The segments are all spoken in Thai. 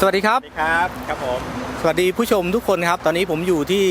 สวัสดีครับ สวัสดีครับครับผม สวัสดีผู้ชมทุกคนครับ ตอนนี้ผมอยู่ที่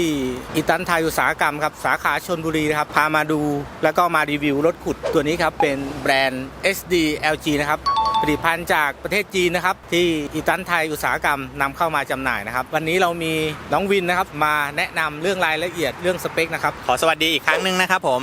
อิตันไทยอุตสาหกรรมครับ สาขาชนบุรีนะครับ พามาดูแล้วก็มารีวิวรถขุดตัวนี้ครับ เป็นแบรนด์ SD LG นะครับ ผลิตภัณฑ์จากประเทศจีนนะครับ ที่อิตันไทยอุตสาหกรรมนำเข้ามาจำหน่ายนะครับ วันนี้เรามีน้องวินนะครับ มาแนะนำเรื่องรายละเอียดเรื่องสเปคนะครับ ขอสวัสดีอีกครั้งหนึ่งนะครับผม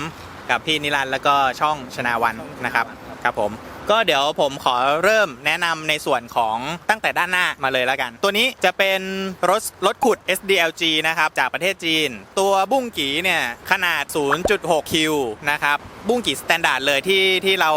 กับพี่นิรันดร์แล้วก็ช่องชนาวันนะครับครับผม ก็เดี๋ยวผมขอเริ่มแนะนำในส่วนของตั้งแต่ด้านหน้ามาเลยแล้วกัน ตัวนี้จะเป็นรถรถขุด SDLG นะครับจากประเทศจีน ตัวบุ้งกีเนี่ยขนาด 0.6 คิวนะครับบุ้งกีสแตนดาร์ดเลยที่ที่เรา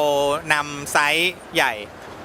นำไซส์ใหญ่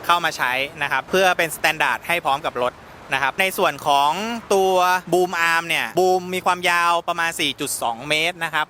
เข้ามาใช้นะครับเพื่อเป็นสแตนดาร์ดให้พร้อมกับรถนะครับในส่วนของตัวบูมอาร์มเนี่ยบูมมีความยาวประมาณ 4.2 เมตรนะครับ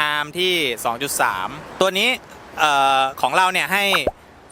อาร์มที่ 2.3 ตัวนี้ออของเราเนี่ยให้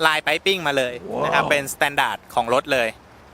ลายไ i ปิ้งมาเลยนะครับเป็นสแตนดาร์ดของรถเลย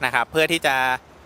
นะครับเพื่อที่จะ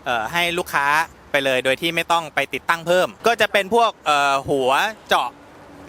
เอ่อให้ลูกค้าไปเลยโดยที่ไม่ต้องไปติดตั้งเพิ่ม ก็จะเป็นพวกเอ่อหัวเจาะ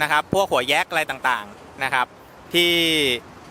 นะครับพวกหัวแยกอะไรต่างๆนะครับ ที่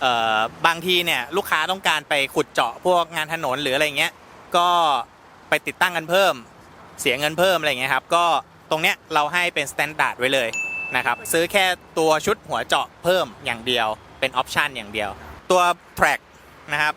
เอ่อบางทีเนี่ยลูกค้าต้องการไปขุดเจาะพวกงานถนนหรืออะไรเงี้ยก็ไปติดตั้งกันเพิ่ม เสียเงินเพิ่มอะไรอย่างเงี้ยครับก็ตรงเนี้ยเราให้เป็นสแตนดาร์ดไว้เลยนะครับซื้อแค่ตัวชุดหัวเจาะเพิ่มอย่างเดียวเป็นออปชันอย่างเดียว ตัว track นะครับ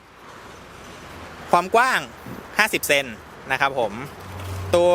ความกว้าง 50 เซนนะครับผม ตัว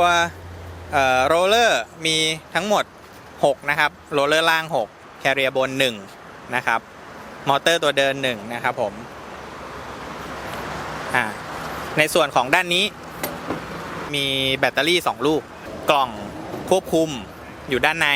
โรลเลอร์มีทั้งหมด 6 นะครับ โรลเลอร์ล่าง 6 แคเรียบน 1 นะครับ มอเตอร์ตัวเดิน 1 นะครับผม ในส่วนของด้านนี้ มีแบตเตอรี่ 2 ลูก กล่องควบคุมอยู่ด้านใน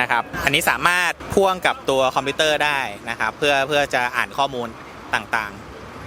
นะครับ อันนี้สามารถพ่วงกับตัวคอมพิวเตอร์ได้นะครับ เพื่อเพื่อจะอ่านข้อมูลต่าง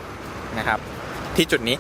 ๆนะครับ ที่จุดนี้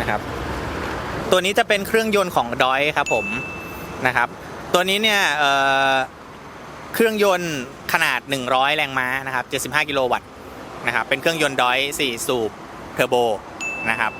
นะครับ ตัวนี้จะเป็นเครื่องยนต์ของดอยครับผมนะครับ ตัวนี้เนี่ยเเครื่องยนต์ขนาด 100 แรงม้านะครับ 75 กิโลวัตต์นะครับ เป็นเครื่องยนต์ดอย4 สูบเทอร์โบนะครับ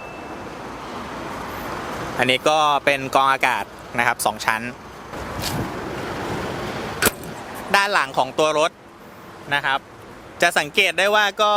อันนี้ก็เป็นกรองอากาศนะครับสองชั้น ด้านหลังของตัวรถนะครับ จะสังเกตได้ว่าก็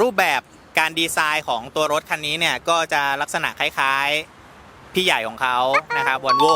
รูปแบบการดีไซน์ของตัวรถคันนี้เนี่ยก็จะลักษณะคล้ายๆ พี่ใหญ่ของเขานะครับวอลโว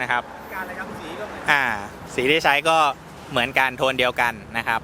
นะครับการอะไรครับสีก็อ่าสีที่ใช้ก็เหมือนกันโทนเดียวกันนะครับ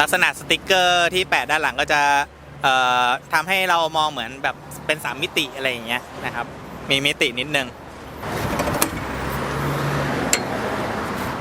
ลักษณะสติกเกอร์ที่แปะด้านหลังก็จะทำให้เรามองเหมือนแบบเป็นสามมิติอะไรอย่างเงี้ยนะครับ มีมิตินิดนึง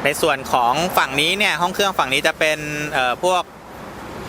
ในส่วนของฝั่งนี้เนี่ยห้องเครื่องฝั่งนี้จะเป็นพวก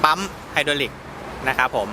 ปั๊มไฮดรอลิกนะครับผม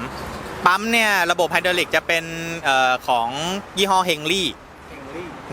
ปั๊มเนี่ยระบบไฮดรอลิกจะเป็นออของยี่ห้อเฮงลี่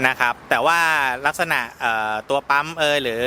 นะครับแต่ว่าลักษณะตัวปั๊มเอยหรือ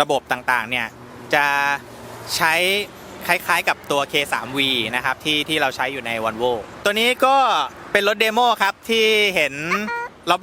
ระบบต่างๆเนี่ยจะใช้คล้ายๆกับตัว K3V นะครับที่ที่เราใช้อยู่ใน v o l v o ตัวนี้ก็เป็นรถเดโมครับที่เห็น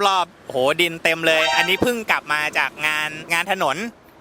รอบๆ โหดินเต็มเลย อันนี้เพิ่งกลับมาจากงานงานถนน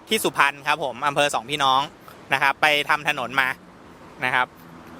ที่สุพรรณครับผมอำเภอสองพี่น้องนะครับ ไปทำถนนมานะครับ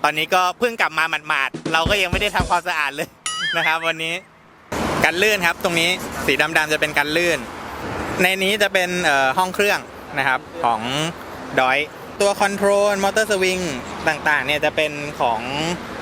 ตอนนี้ก็เพิ่งกลับมาหมาดๆเราก็ยังไม่ได้ทำความสะอาดเลยนะครับ วันนี้กันลื่นครับ ตรงนี้สีดำๆจะเป็นกันลื่น ในนี้จะเป็นเอ่อห้องเครื่องนะครับของดอยตัวคอนโทรลมอเตอร์สวิงต่างๆเนี่ยจะเป็นของ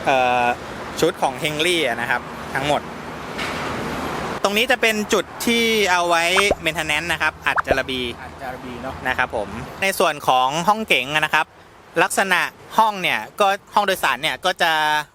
ออชุดของเฮงลี่นะครับ ทั้งหมด ตรงนี้จะเป็นจุดที่เอาไว้เมนเทนแนนนะครับอัดจารบีอาจจะบีเนาะนะครับผมในส่วนของห้องเก๋งนะครับ ลักษณะห้องเนี่ยก็ห้องโดยสารเนี่ยก็จะ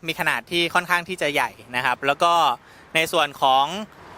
มีขนาดที่ค่อนข้างที่จะใหญ่นะครับ แล้วก็ในส่วนของ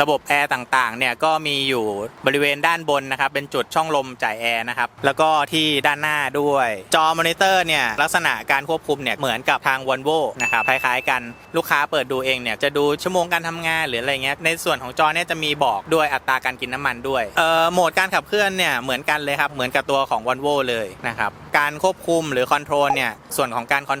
ระบบแอร์ต่างๆเนี่ยก็มีอยู่บริเวณด้านบนนะครับ เป็นจุดช่องลมจ่ายแอร์นะครับ แล้วก็ที่ด้านหน้าด้วย จอมอนิเตอร์เนี่ยลักษณะการควบคุมเนี่ยเหมือนกับทาง v o l v o นะครับคล้ายๆกันลูกค้าเปิดดูเองเนี่ยจะดูชั่วโมงการทำงานหรืออะไรเงี้ยในส่วนของจอเนี่ยจะมีบอกด้วยอัตราการกินน้ำมันด้วยเอ่อโหมดการขับเคลื่อนเนี่ยเหมือนกันเลยครับเหมือนกับตัวของ v o l v o เลยนะครับการควบคุมหรือคอนโทรลเนี่ยส่วนของการคอน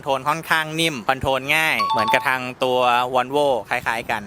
โทรลค่อนข้างนิ่มคอนโทรลง่าย เหมือนกับทางตัว v o l v o คล้าย ๆ กัน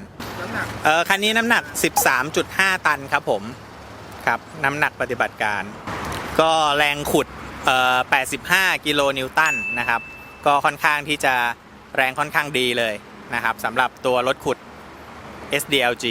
เออคันนี้น้ำหนัก 13.5 ตันครับผมครับน้ำหนักปฏิบัติการ ก็แรงขุดเอ่อ85 กิโลนิวตันนะครับ ก็ค่อนข้างที่จะแรงค่อนข้างดีเลยนะครับสำหรับตัวรถขุด SDLG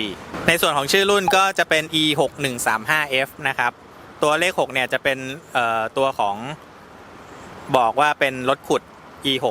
ในส่วนของชื่อรุ่นก็จะเป็น E6135F นะครับ ตัวเลข 6 เนี่ยจะเป็นตัวของบอกว่าเป็นรถขุด E6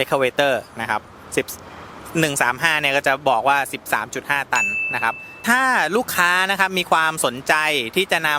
Excavator นะครับ10 135เนี่ยก็จะบอกว่า 13.5 ตันนะครับ ถ้าลูกค้านะครับมีความสนใจที่จะน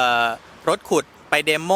ำรถขุดไปเดโม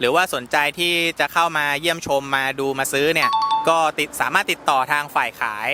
หรือว่าสนใจที่จะเข้ามาเยี่ยมชมมาดูมาซื้อเนี่ย ก็ติดสามารถติดต่อทางฝ่ายขาย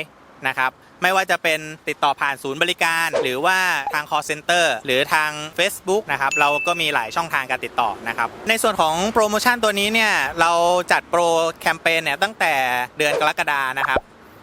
นะครับ ไม่ว่าจะเป็นติดต่อผ่านศูนย์บริการ หรือว่าทาง call center หรือทาง Facebook นะครับ เราก็มีหลายช่องทางการติดต่อนะครับ ในส่วนของโปรโมชั่นตัวนี้เนี่ย เราจัดโปรแคมเปญเนี่ยตั้งแต่เดือนกรกฎานะครับ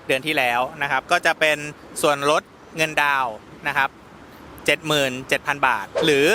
เดือนที่แล้วนะครับ ก็จะเป็นส่วนลดเงินดาวน์นะครับ77,000 บาท หรือ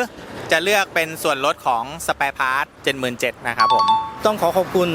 จะเลือกเป็นส่วนลดของสเปรพาร์ท77,000นะครับผม ต้องขอขอบคุณ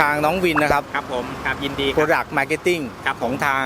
ทางน้องวินนะครับ ครับผม ครับยินดี Product Marketing ครับของทาง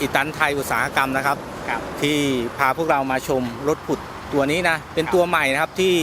อิตันไทยอุตสาหกรรมนะครับ ครับ ที่พาพวกเรามาชมรถขุดตัวนี้นะ เป็นครับตัวใหม่นะครับที่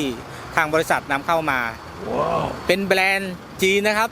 ทางบริษัทนำเข้ามา เป็นแบรนด์จีนนะครับ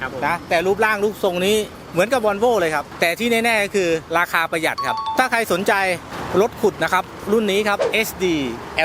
ครับผม นะแต่รูปร่างรูปทรงนี้ เหมือนกับวอลโวเลยครับ แต่ที่แน่ๆก็คือราคาประหยัดครับ ถ้าใครสนใจรถขุดนะครับ รุ่นนี้ครับ SD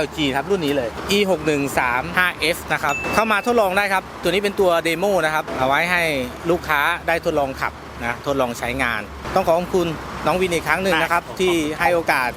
LG ครับรุ่นนี้เลย E 6 1 3 5 F นะครับ เข้ามาทดลองได้ครับ ตัวนี้เป็นตัวเดโมนะครับ เอาไว้ให้ลูกค้าได้ทดลองขับนะทดลองใช้งาน ต้องขอขอบคุณน้องวินอีกครั้งหนึ่งนะครับ ที่ให้โอกาส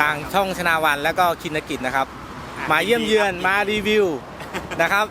ทางช่องชนาวันและก็คินกิจนะครับ มาเยี่ยมเยือนมารีวิวนะครับ